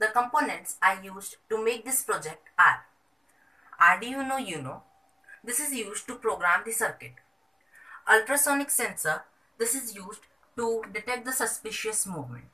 The components I used to make this project are Arduino Uno. This is used to program the circuit. Ultrasonic sensor. This is used to detect the suspicious movement.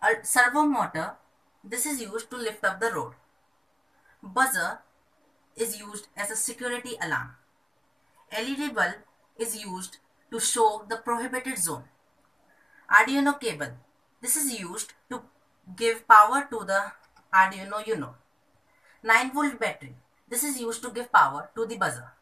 A servo motor. This is used to lift up the road. Buzzer is used as a security alarm. LED bulb is used to show the prohibited zone. Arduino cable. This is used to give power to the Arduino Uno. 9 volt battery. This is used to give power to the buzzer.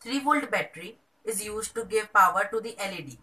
3 volt battery is used to give power to the LED.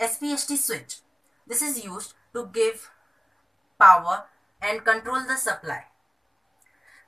SPST switch. This is used to give power and control the supply.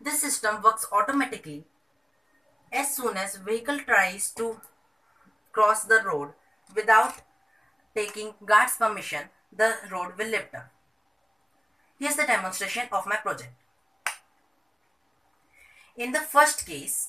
This system works automatically as soon as vehicle tries to cross the road without taking guard's permission, the road will lift up. Here's the demonstration of my project. In the first case,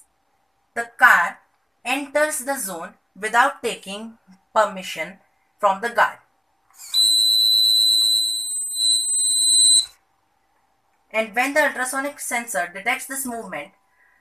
the car enters the zone without taking permission from the guard. And when the ultrasonic sensor detects this movement,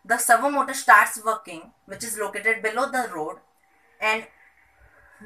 the servo motor starts working, which is located below the road, and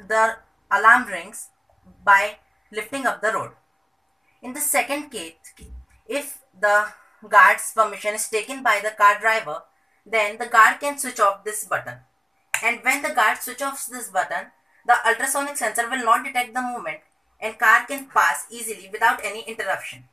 the alarm rings by lifting up the road. In the second case, if the guard's permission is taken by the car driver, then the guard can switch off this button. And when the guard switch off this button, the ultrasonic sensor will not detect the movement and car can pass easily without any interruption.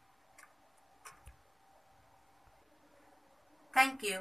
Thank you.